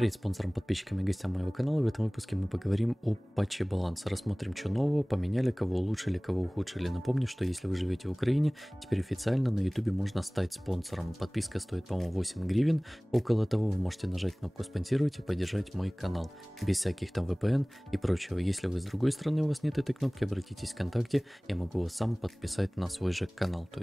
Привет спонсорам, подписчикам и гостям моего канала. В этом выпуске мы поговорим о патче баланса. Рассмотрим, что нового, поменяли, кого улучшили, кого ухудшили. Напомню, что если вы живете в Украине, теперь официально на YouTube можно стать спонсором. Подписка стоит, по-моему, 8 гривен. Около того вы можете нажать кнопку «Спонсируйте» и поддержать мой канал. Без всяких там VPN и прочего. Если вы с другой стороны, у вас нет этой кнопки, обратитесь в ВКонтакте, я могу вас сам подписать на свой же канал. То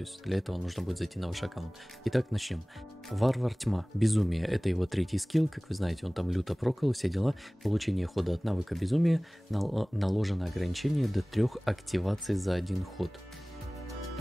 есть для этого нужно будет зайти на ваш аккаунт. Итак, начнем. Варвар Тьма. Безумие. Это его третий скилл. Как вы знаете, он там люто прокол, все дела. Получение хода от навыка безумия наложено ограничение до трех активаций за один ход.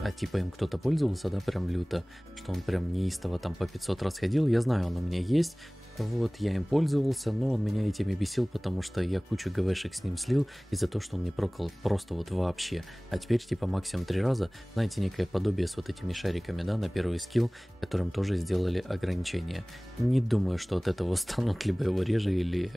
А типа им кто-то пользовался, да, прям люто, что он прям неистово там по 500 раз ходил. Я знаю, он у меня есть, вот, я им пользовался, но он меня этими бесил, потому что я кучу ГВшек с ним слил из-за того, что он не прокол просто вот вообще. А теперь типа максимум три раза, знаете, некое подобие с вот этими шариками, да, на первый скилл, которым тоже сделали ограничения. Не думаю, что от этого станут либо его реже или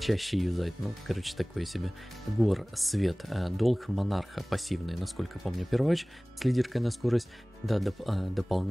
чаще юзать. Ну, короче, такое себе. Гор, свет, э, долг монарха пассивный, насколько помню, первач с лидеркой на скорость. Да, доп, э, допол...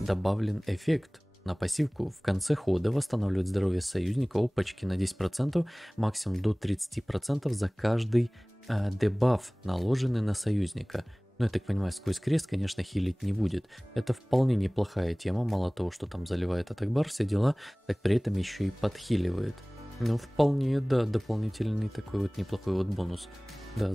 добавлен эффект на пассивку в конце хода восстанавливает здоровье союзника опачки на 10%, максимум до 30% за каждый э, дебаф, наложенный на союзника. Ну, я так понимаю, сквозь крест, конечно, хилить не будет. Это вполне неплохая тема, мало того, что там заливает атакбар, все дела, так при этом еще и подхиливает. Ну, вполне, да, дополнительный такой вот неплохой вот бонус. Да,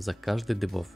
за каждый дебаф.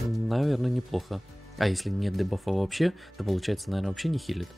Наверное, неплохо. А если нет дебафа вообще, то получается, наверное, вообще не хилит.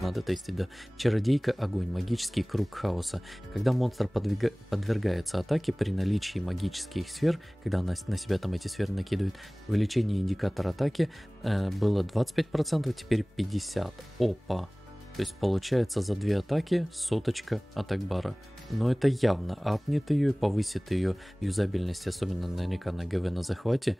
Надо тестить, да. Чародейка огонь, магический круг хаоса. Когда монстр подвига... подвергается атаке при наличии магических сфер, когда она на себя там эти сферы накидывает, увеличение индикатора атаки э, было 25%, теперь 50%. Опа! То есть получается за две атаки соточка атак бара но это явно апнет ее и повысит ее юзабельность, особенно наверняка на ГВ на захвате.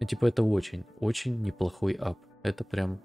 Ну, типа, это очень, очень неплохой ап. Это прям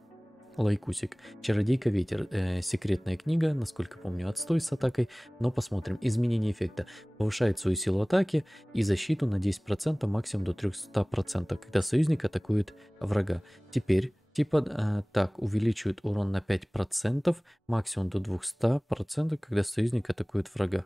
лайкусик. Чародейка ветер. Э, секретная книга, насколько помню, отстой с атакой. Но посмотрим. Изменение эффекта. Повышает свою силу атаки и защиту на 10%, максимум до 300%, когда союзник атакует врага. Теперь Типа э, так, увеличивает урон на 5%, максимум до 200%, когда союзник атакует врага.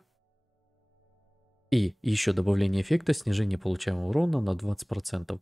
И еще добавление эффекта снижение получаемого урона на 20%.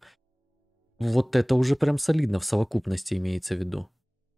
Вот это уже прям солидно в совокупности имеется в виду.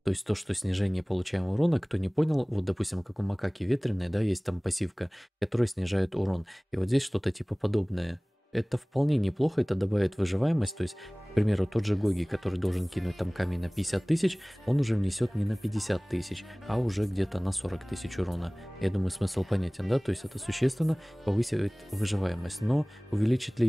То есть то, что снижение получаемого урона, кто не понял, вот допустим, как у макаки ветреной, да, есть там пассивка, которая снижает урон. И вот здесь что-то типа подобное. Это вполне неплохо, это добавит выживаемость, то есть, к примеру, тот же Гоги, который должен кинуть там камень на 50 тысяч, он уже внесет не на 50 тысяч, а уже где-то на 40 тысяч урона. Я думаю, смысл понятен, да, то есть это существенно повысит выживаемость, но увеличит ли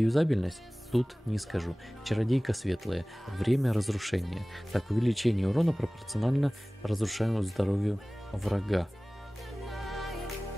юзабельность? Тут не скажу. Чародейка светлая. Время разрушения. Так, увеличение урона пропорционально разрушаемому здоровью врага.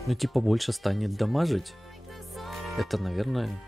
Ну, типа, больше станет дамажить. Это, наверное,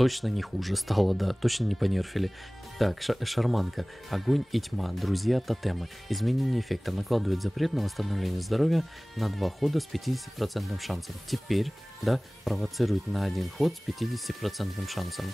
точно не хуже стало, да, точно не понерфили. Так, шарманка. Огонь и тьма. Друзья тотемы. Изменение эффекта. Накладывает запрет на восстановление здоровья на два хода с 50% шансом. Теперь, да, провоцирует на один ход с 50% шансом.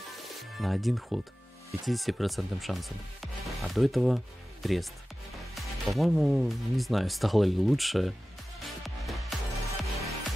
На один ход. 50% шансом. А до этого крест. По-моему, не знаю, стало ли лучше.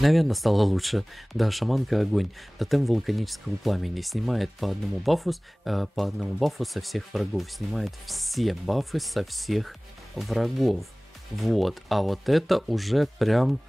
Наверное, стало лучше. Да, шаманка огонь. Тотем вулканического пламени. Снимает по одному бафу, э, по одному бафу со всех врагов. Снимает все бафы со всех врагов. Вот. А вот это уже прям...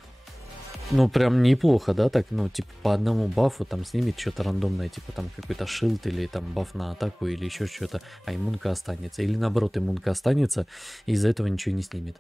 Ну, прям неплохо, да, так, ну, типа, по одному бафу там снимет что-то рандомное, типа, там, какой-то шилд или там баф на атаку или еще что-то, а иммунка останется. Или наоборот, иммунка останется, и из-за этого ничего не снимет.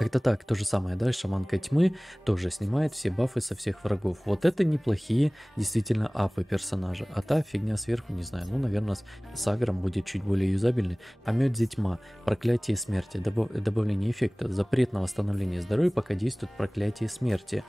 Как-то так, то же самое, да, шаманка тьмы тоже снимает все бафы со всех врагов. Вот это неплохие действительно апы персонажа. А та фигня сверху, не знаю, ну, наверное, с агром будет чуть более юзабельный. А Медзи тьма, проклятие смерти, добав добавление эффекта, запрет на восстановление здоровья, пока действует проклятие смерти.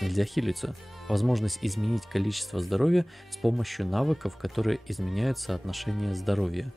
Нельзя хилиться. Возможность изменить количество здоровья с помощью навыков, которые изменяют соотношение здоровья.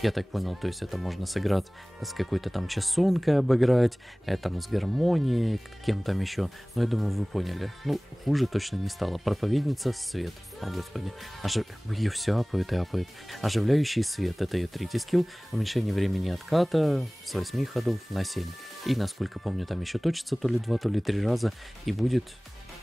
Я так понял, то есть это можно сыграть с какой-то там часункой обыграть, э, там с гармонией, кем там еще. Но я думаю, вы поняли. Ну, хуже точно не стало. Проповедница свет. О, господи. Ожив... Ее все апает и апает. Оживляющий свет. Это ее третий скилл. Уменьшение времени отката с 8 ходов на 7. И, насколько помню, там еще точится то ли 2, то ли 3 раза. И будет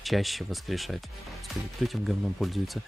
чаще воскрешать. Господи, кто этим говном пользуется?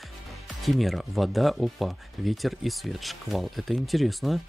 Химера, вода, опа, ветер и свет, шквал. Это интересно.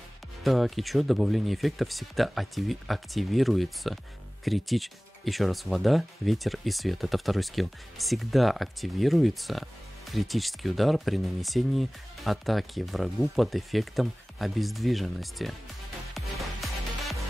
Так, и что, добавление эффекта всегда активи активируется. Критич... Еще раз, вода, ветер и свет. Это второй скилл. Всегда активируется критический удар при нанесении атаки врагу под эффектом обездвиженности.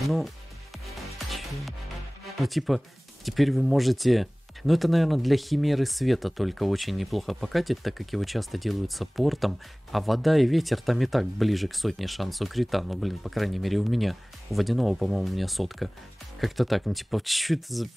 Ну, ну типа, теперь вы можете но это, наверное, для Химеры Света только очень неплохо покатит, так как его часто делают саппортом, а вода и ветер там и так ближе к сотне шансов крита. Ну, блин, по крайней мере, у меня, у водяного, по-моему, у меня сотка. Как-то так, ну, типа, что это за,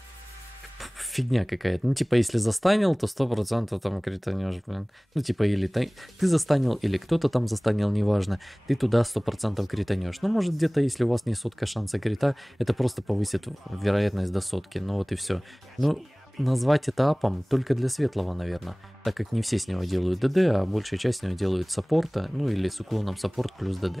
фигня какая-то. Ну, типа, если застанил, то 100% там кританешь, блин. Ну, типа, или ты, ты застанил, или кто-то там застанил, неважно. Ты туда 100% кританешь. Ну, может, где-то, если у вас не сотка шанса крита, это просто повысит вероятность до сотки. Ну, вот и все. Ну, назвать этапом только для светлого, наверное. Так как не все с него делают ДД, а большая часть с него делают саппорта. Ну, или с уклоном саппорт плюс ДД.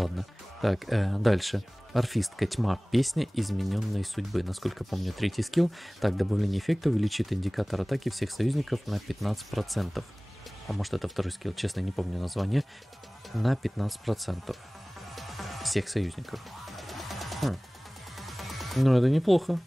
Ладно. Так, э, дальше. Орфистка тьма. Песня измененной судьбы. Насколько помню, третий скилл. Так, добавление эффекта увеличит индикатор атаки всех союзников на 15%. А может это второй скилл, честно не помню название. На 15%. Всех союзников. Хм. Ну, это неплохо.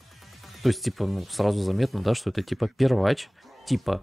То есть, типа, ну, сразу заметно, да, что это типа первач. Типа,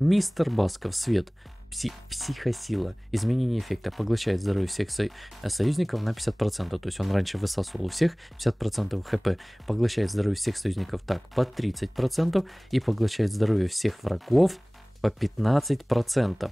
мистер Басков, свет пси психосила. Изменение эффекта поглощает здоровье всех со союзников на 50%. То есть он раньше высасывал у всех 50% хп. Поглощает здоровье всех союзников так по 30%. И поглощает здоровье всех врагов по 15%.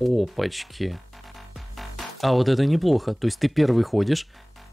Опачки. А вот это неплохо. То есть ты первый ходишь,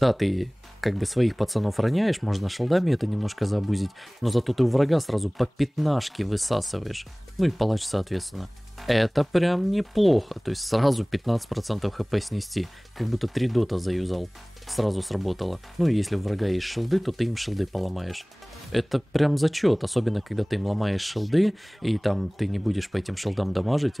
да, ты как бы своих пацанов роняешь, можно шелдами это немножко забузить, но зато ты у врага сразу по пятнашке высасываешь. Ну и палач соответственно. Это прям неплохо. То есть сразу 15% хп снести. Как будто 3 дота заюзал. Сразу сработало. Ну если у врага есть шилды, то ты им шилды поломаешь. Это прям зачет, особенно когда ты им ломаешь шилды, и там ты не будешь по этим шилдам дамажить,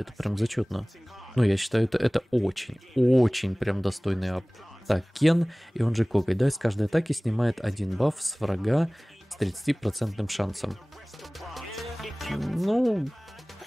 это прям зачетно. Ну, я считаю, это, это очень, очень прям достойный ап. Так, Кен, и он же Когой, да, с каждой атаки снимает один баф с врага с 30% шансом. Ну,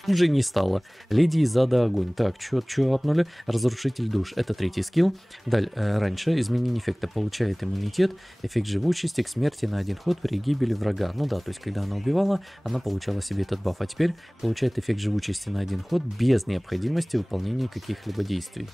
уже не стало. Леди из ада огонь. Так, что чё апнули? Разрушитель душ. Это третий скилл. Далее, э, раньше изменение эффекта получает иммунитет, эффект живучести к смерти на один ход при гибели врага. Ну да, то есть когда она убивала, она получала себе этот баф. А теперь получает эффект живучести на один ход без необходимости выполнения каких-либо действий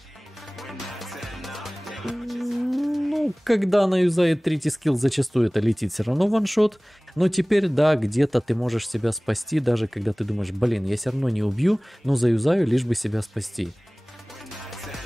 когда она юзает третий скилл, зачастую это летит все равно ваншот. Но теперь, да, где-то ты можешь себя спасти, даже когда ты думаешь, блин, я все равно не убью, но заюзаю, лишь бы себя спасти.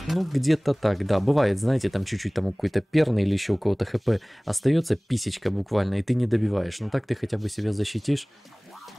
Ну, где-то так, да. Бывает, знаете, там чуть-чуть там какой-то перный или еще у кого-то хп остается писечка буквально, и ты не добиваешь. Ну, так ты хотя бы себя защитишь.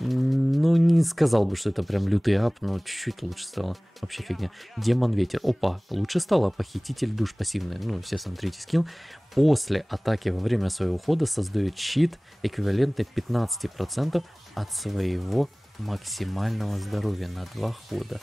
Ну, не сказал бы, что это прям лютый ап, но чуть-чуть лучше стало. Вообще фигня. Демон ветер. Опа, лучше стало. Похититель душ пассивный. Ну, естественно, третий скилл. После атаки во время своего хода создает щит, эквивалентный 15% от своего максимального здоровья на два хода.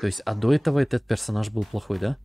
То есть, а до этого этот персонаж был плохой, да?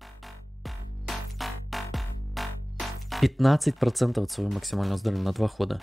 15% от своего максимального здоровья на два хода.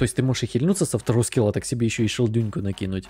То есть ты можешь и хильнуться со второго скилла, так себе еще и шелдюньку накинуть.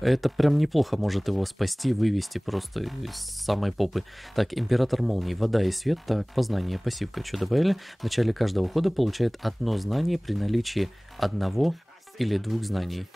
Это прям неплохо может его спасти, вывести просто из самой попы. Так, Император Молнии, вода и свет. Так, познание, пассивка. Что добавили? В начале каждого хода получает одно знание при наличии одного или двух знаний.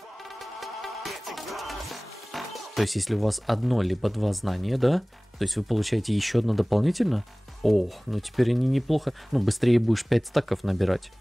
То есть, если у вас одно либо два знания, да, то есть вы получаете еще одно дополнительно. Ох, ну теперь они неплохо. Ну, быстрее будешь 5 стаков набирать.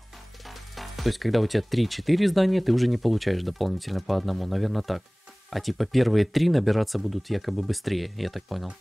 То есть, когда у тебя 3-4 здания, ты уже не получаешь дополнительно по одному, наверное, так. А типа первые три набираться будут якобы быстрее, я так понял.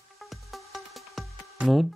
Ну,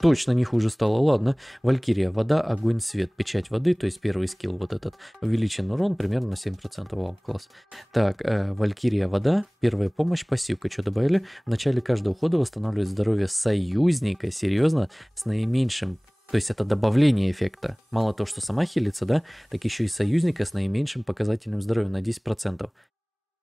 точно не хуже стало. Ладно. Валькирия, вода, огонь, свет. Печать воды, то есть первый скилл вот этот. Увеличен урон примерно на 7%. Вау, класс. Так, э, Валькирия, вода, первая помощь, пассивка. Что добавили? В начале каждого хода восстанавливает здоровье союзника, серьезно, с наименьшим то есть это добавление эффекта. Мало того, что сама хилится, да, так еще и союзника с наименьшим показательным здоровьем на 10%.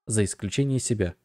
За исключением себя.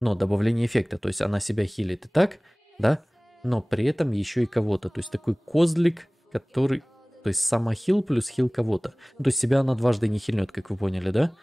Но добавление эффекта, то есть она себя хилит и так, да, но при этом еще и кого-то. То есть такой козлик, который... То есть сама хил плюс хил кого-то. То есть себя она дважды не хильнет, как вы поняли, да?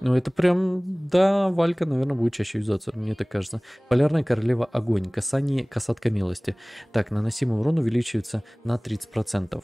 Ну, это прям, да, Валька, наверное, будет чаще юзаться, мне так кажется. Полярная королева огонь, касание, касатка милости. Так, наносимый урон увеличивается на 30%.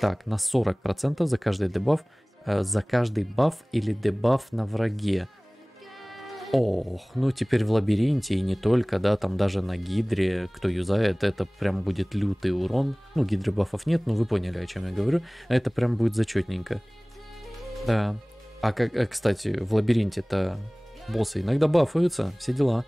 Так, на 40% за каждый дебаф, э, за каждый баф или дебаф на враге. Ох, ну теперь в лабиринте и не только, да, там даже на гидре, кто юзает, это прям будет лютый урон. Ну, гидры бафов нет, но вы поняли, о чем я говорю. Это прям будет зачетненько. Да. А как, э, кстати, в лабиринте-то боссы иногда бафаются, все дела.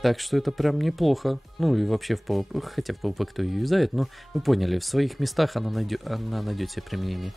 Так что это прям неплохо. Ну и вообще в PvP, хотя в PvP кто ее юзает, но вы поняли, в своих местах она найдет, она найдет себе применение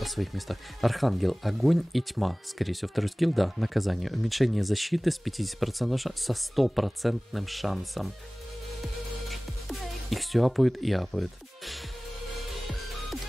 в своих местах. Архангел, огонь и тьма. Скорее всего, второй скилл, да, наказание. Уменьшение защиты с 50% шан... со стопроцентным шансом. Их все апают и апают.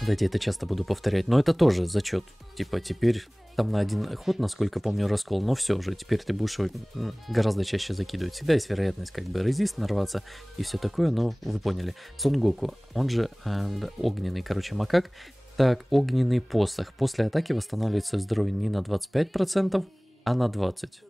Дайте это часто буду повторять. Но это тоже зачет. Типа теперь там на один ход, насколько помню, раскол, но все же, теперь ты будешь его ну, гораздо чаще закидывать. Всегда есть вероятность как бы резист нарваться и все такое, но вы поняли. Сон Гоку, он же э, огненный, короче, макак, так, огненный посох. После атаки восстанавливается здоровье не на 25%, а на 20%.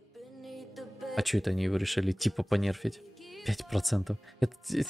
А что это они его решили типа понерфить? 5%. Это, это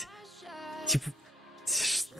типа...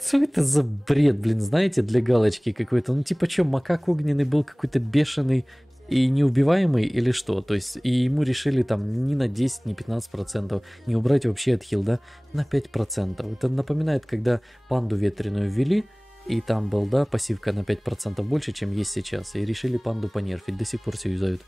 Что это за бред, блин, знаете, для галочки какой-то? Ну типа что, макак огненный был какой-то бешеный и неубиваемый или что? То есть и ему решили там не на 10, не 15%, не убрать вообще от хил, да? На 5%. Это напоминает, когда панду ветреную ввели, и там был, да, пассивка на 5% больше, чем есть сейчас. И решили панду понерфить, до сих пор все юзают.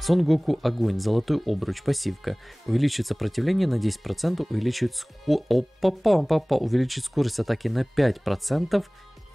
Сон Гоку Огонь, Золотой Обруч, пассивка. Увеличит сопротивление на 10%, увеличит, ско... Опа, папа, увеличит скорость атаки на 5%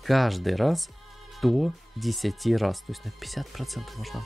каждый раз до 10 раз. То есть на 50% можно.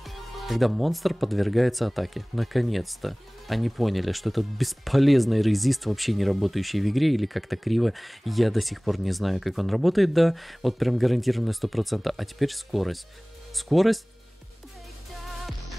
Когда монстр подвергается атаке. Наконец-то они поняли, что этот бесполезный резист, вообще не работающий в игре или как-то криво. Я до сих пор не знаю, как он работает, да. Вот прям гарантированно 100%. А теперь скорость. Скорость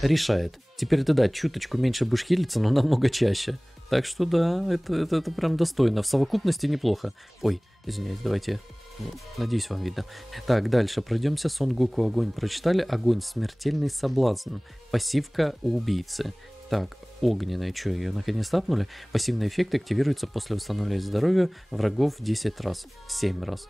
решает. Теперь ты, да, чуточку меньше будешь хилиться, но намного чаще. Так что да, это, это, это прям достойно. В совокупности неплохо. Ой, извиняюсь, давайте ну, надеюсь, вам видно. Так, дальше пройдемся. Сон Гоку огонь прочитали. Огонь смертельный соблазн. Пассивка у убийцы. Так, огненная. Что, ее наконец тапнули? Пассивный эффект активируется после восстановления здоровья врагов 10 раз. 7 раз.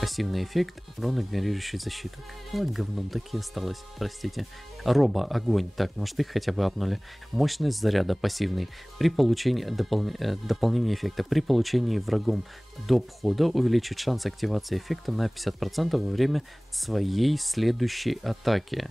Пассивный эффект, урон игнорирующий защиту. Вот говном так и осталось, простите. Роба, огонь. Так, может их хотя бы апнули. Мощность заряда пассивный. При получении допол... э, дополнения эффекта. При получении врагом доп хода увеличит шанс активации эффекта на 50% во время своей следующей атаки.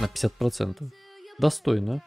На 50%. Достойно.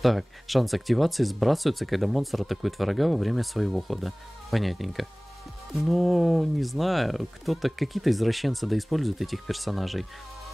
Так, шанс активации сбрасывается, когда монстр атакует врага во время своего хода. Понятненько. Ну, не знаю, кто-то, какие-то извращенцы да используют этих персонажей.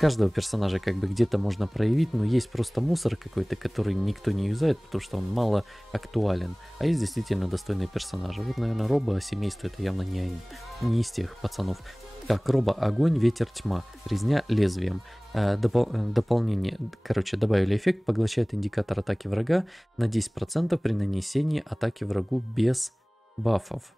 Каждого персонажа как бы где-то можно проявить, но есть просто мусор какой-то, который никто не юзает, потому что он мало актуален. А есть действительно достойные персонажи. Вот, наверное, Роба семейство это явно не они, не из тех пацанов. Так, Роба, огонь, ветер, тьма, резня лезвием. Э, допол э, дополнение, короче, добавили эффект, поглощает индикатор атаки врага на 10% при нанесении атаки врагу без бафов.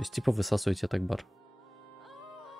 То есть типа высасываете атак бар.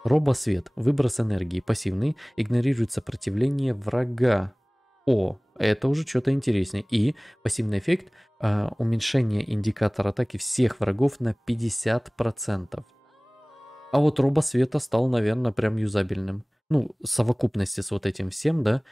Робосвет. Выброс энергии. Пассивный. Игнорирует сопротивление врага. О, это уже что-то интереснее. И пассивный эффект э, уменьшение индикатора атаки всех врагов на 50%. А вот робосвета стал, наверное, прям юзабельным. Ну, совокупности с вот этим всем, да.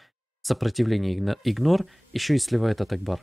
Сопротивление игнор, еще и сливает атак бар.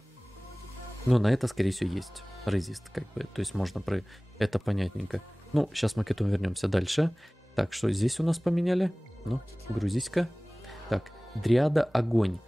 Но на это, скорее всего, есть резист, как бы. То есть можно про это понятненько. Ну, сейчас мы к этому вернемся дальше. Так, что здесь у нас поменяли? Ну, грузись-ка. Так, дриада огонь.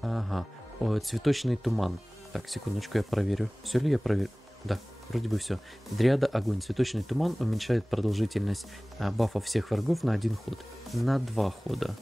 Ага, О, цветочный туман. Так, секундочку, я проверю. Все ли я проверю? Да, вроде бы все. Дриада огонь. Цветочный туман уменьшает продолжительность а, бафов всех врагов на один ход. На два хода.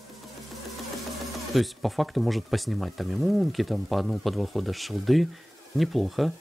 То есть, по факту, может поснимать там иммунки, там по одному, по два хода шилды. Неплохо.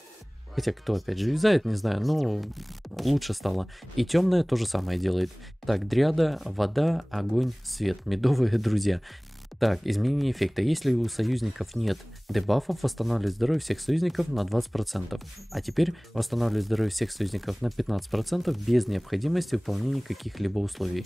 Хотя кто опять же юзает, не знаю, но лучше стало. И темная то же самое делает. Так, дриада, вода, огонь, свет. Медовые друзья. Так, изменение эффекта. Если у союзников нет дебафов, восстанавливает здоровье всех союзников на 20%. А теперь восстанавливает здоровье всех союзников на 15% без необходимости выполнения каких-либо условий.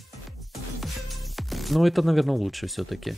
Но это, наверное, лучше все-таки.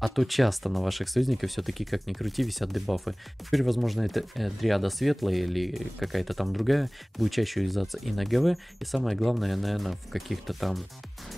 А то часто на ваших союзников все-таки, как ни крути, висят дебафы. Теперь, возможно, это э, дриада светлая или какая-то там другая будет чаще юзаться и на ГВ. И самое главное, наверное, в каких-то там,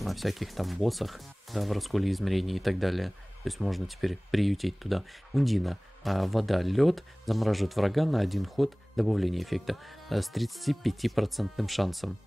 на всяких там боссах, да, в расколе измерений и так далее. То есть можно теперь приютить туда. Ундина, а, вода, лед замораживает врага на один ход добавления эффекта а, с 35% шансом.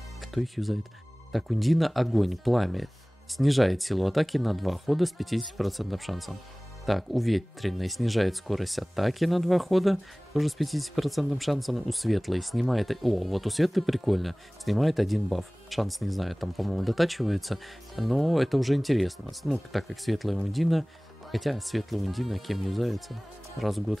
Кто их юзает? Так, Ундина, огонь, пламя. Снижает силу атаки на 2 хода с 50% шансом. Так, у ветреной снижает скорость атаки на 2 хода, тоже с 50% шансом. У светлой снимает... О, вот у светлой прикольно. Снимает один баф. Шанс, не знаю, там, по-моему, дотачивается. Но это уже интересно. Ну, так как светлая ундина... Хотя светлая ундина кем юзается? Раз в год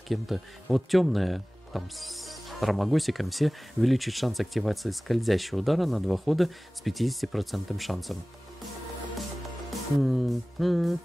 кем-то. Вот темная, там, с ромагосиком все увеличит шанс активации скользящего удара на 2 хода с 50% шансом. Ну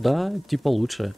да, типа лучше.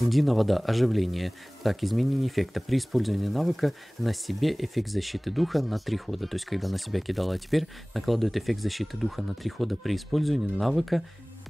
Дина вода, оживление. Так, изменение эффекта. При использовании навыка на себе эффект защиты духа на 3 хода. То есть, когда на себя кидала, а теперь накладывает эффект защиты духа на 3 хода при использовании навыка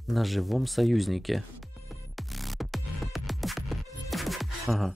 на живом союзнике. Ага.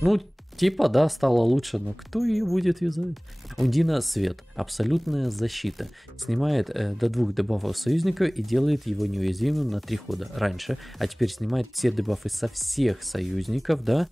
Ну, Типа, да, стало лучше, но кто ее будет вязать? Ундина Свет. Абсолютная защита. Снимает э, до двух дебафов союзника и делает его неуязвимым на три хода. Раньше. А теперь снимает все дебафы со всех союзников, да?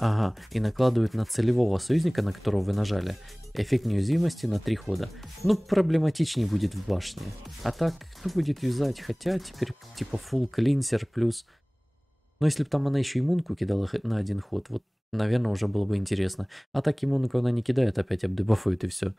Ага. И накладывает на целевого союзника, на которого вы нажали, эффект неуязвимости на три хода. Ну, проблематичнее будет в башне. А так, кто будет вязать? Хотя теперь типа full клинсер плюс... Но если бы там она еще иммунку кидала на один ход, вот наверное, уже было бы интересно. А так иммунку она не кидает, опять обдебафует и все.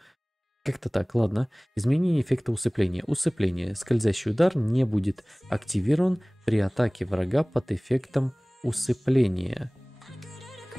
Как-то так, ладно. Изменение эффекта усыпления. Усыпление. Скользящий удар не будет активирован при атаке врага под эффектом усыпления.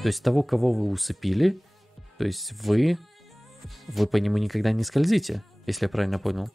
То есть того, кого вы усыпили, то есть вы, вы по нему никогда не скользите, если я правильно понял.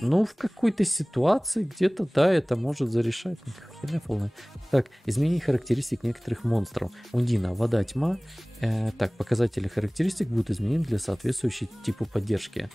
Ну, в какой-то ситуации где-то, да, это может зарешать. Херня полная. Так, изменение характеристик некоторых монстров. Ундина, вода, тьма. Э, так, показатели характеристик будут изменены для соответствующей типу поддержки.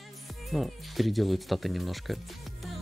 Ну, переделают статы немножко.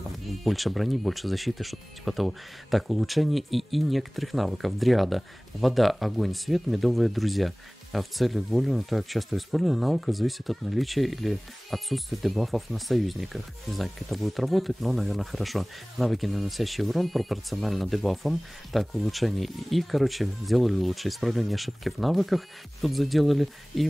Там, больше брони, больше защиты, что-то типа того. Так, улучшение и, и некоторых навыков. Дриада. Вода, огонь, свет, медовые друзья в цели более так часто использования навыка зависит от наличия или отсутствия дебафов на союзниках. Не знаю, как это будет работать, но, наверное, хорошо. Навыки, наносящие урон, пропорционально дебафам. Так, улучшение и, короче, сделали лучше. Исправление ошибки в навыках тут заделали. И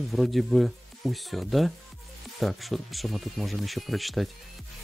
вроде бы все, да? Так, что мы тут можем еще прочитать?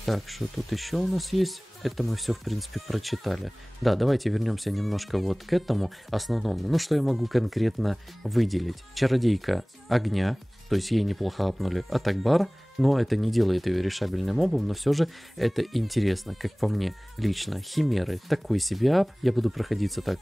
Так, что тут еще у нас есть? Это мы все, в принципе, прочитали. Да, давайте вернемся немножко вот к этому основному. Ну, что я могу конкретно выделить? Чародейка огня, то есть ей неплохо апнули Атакбар, но это не делает ее решабельным мобом, но все же это интересно, как по мне лично. Химеры, такой себе ап, я буду проходиться так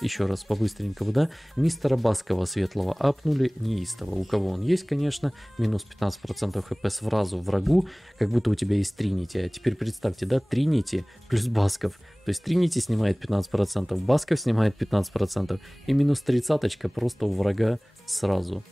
еще раз по-быстренькому, да, мистера Баскова светлого апнули неистово. У кого он есть, конечно, минус 15% хп сразу врагу, как будто у тебя есть Тринити. А теперь представьте, да, Тринити плюс Басков. То есть Тринити снимает 15%, Басков снимает 15%, и минус 30 просто у врага сразу.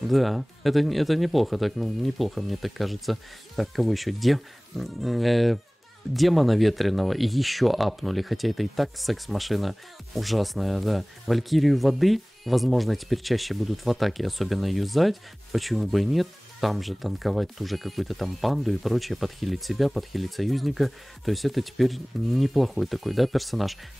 Да, это, это неплохо, так, ну, неплохо, мне так кажется. Так, кого еще? Де... Э, демона ветреного и еще апнули, хотя это и так секс-машина ужасная, да. Валькирию воды, возможно, теперь чаще будут в атаке особенно юзать, почему бы и нет, там же танковать ту же какую-то там панду и прочее, подхилить себя, подхилить союзника. То есть это теперь неплохой такой, да, персонаж.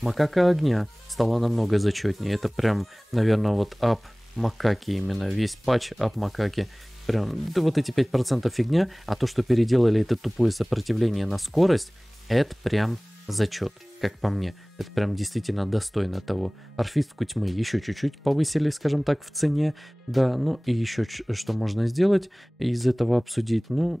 Макака огня стала намного зачетнее. Это прям, наверное, вот ап макаки именно, весь патч ап макаки. Прям, да вот эти 5% фигня, а то, что переделали это тупое сопротивление на скорость, это прям зачет. как по мне. Это прям действительно достойно того. Орфистку тьмы еще чуть-чуть повысили, скажем так, в цене. Да, ну и еще что можно сделать из этого обсудить, ну,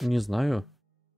не знаю.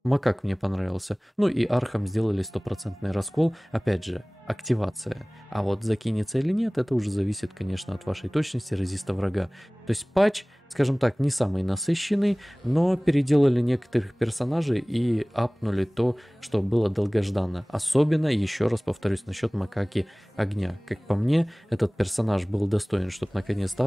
Макак мне понравился. Ну и Архам сделали стопроцентный раскол. Опять же, активация. А вот закинется или нет, это уже зависит, конечно, от вашей точности резиста врага. То есть патч, скажем так, не самый насыщенный, но переделали некоторых персонажей и апнули то, что было долгожданно. Особенно, еще раз повторюсь, насчет Макаки Огня. Как по мне, этот персонаж был достоин, чтобы наконец-то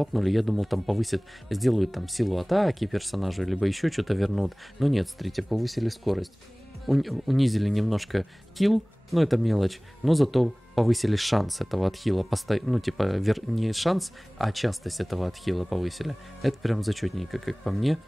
апнули. Я думал, там повысят, сделают там силу атаки персонажа, либо еще что-то вернут. Но нет, смотрите, повысили скорость. Унизили немножко килл, ну, это мелочь. Но зато повысили шанс этого отхила. Посто... Ну, типа, вер... не шанс, а частость этого отхила повысили. Это прям зачетненько, как по мне.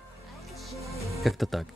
Как-то так.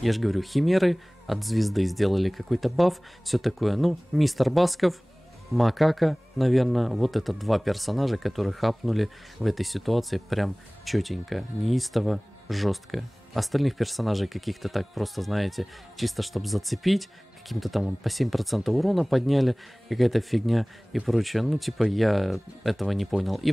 Я же говорю, химеры от звезды сделали какой-то баф. Все такое. Ну, мистер Басков, Макака, наверное. Вот это два персонажа, которых хапнули в этой ситуации прям четенько. Неистово, жестко. Остальных персонажей каких-то так просто, знаете, чисто чтобы зацепить, каким-то там по 7% урона подняли, какая-то фигня и прочее. Ну, типа, я этого не понял. И,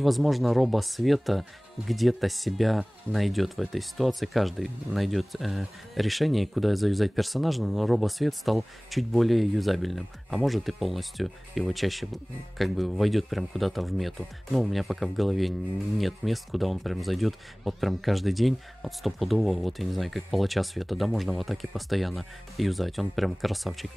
возможно, Роба Света где-то себя найдет в этой ситуации. Каждый найдет э, решение, куда заюзать персонажа, но робосвет стал чуть более юзабельным. А может и полностью его чаще как бы войдет прям куда-то в мету. Но у меня пока в голове нет мест, куда он прям зайдет вот прям каждый день от стопудово, вот я не знаю, как палача света, да, можно в атаке постоянно юзать. Он прям красавчик.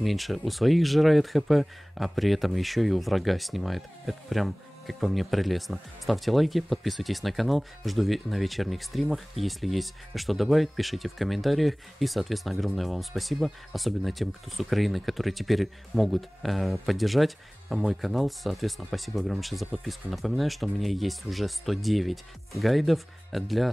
Меньше у своих жирает хп, а при этом еще и у врага снимает. Это прям как по мне, прелестно. Ставьте лайки, подписывайтесь на канал, жду на вечерних стримах. Если есть что добавить, пишите в комментариях. И, соответственно, огромное вам спасибо, особенно тем, кто с Украины, которые теперь могут э, поддержать мой канал. Соответственно, спасибо огромное за подписку. Напоминаю, что у меня есть уже 109 гайдов для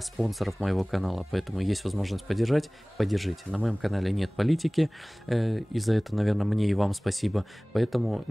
спонсоров моего канала, поэтому есть возможность поддержать, поддержите. На моем канале нет политики, э, и за это, наверное, мне и вам спасибо. Поэтому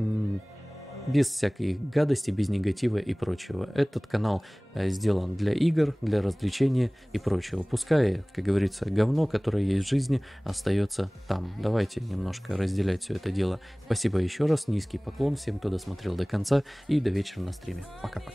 без всякой гадости, без негатива и прочего. Этот канал э, сделан для игр, для развлечения и прочего. Пускай, как говорится, говно, которое есть в жизни, остается там. Давайте немножко разделять все это дело. Спасибо еще раз, низкий поклон всем, кто досмотрел до конца и до вечера на стриме. Пока-пока.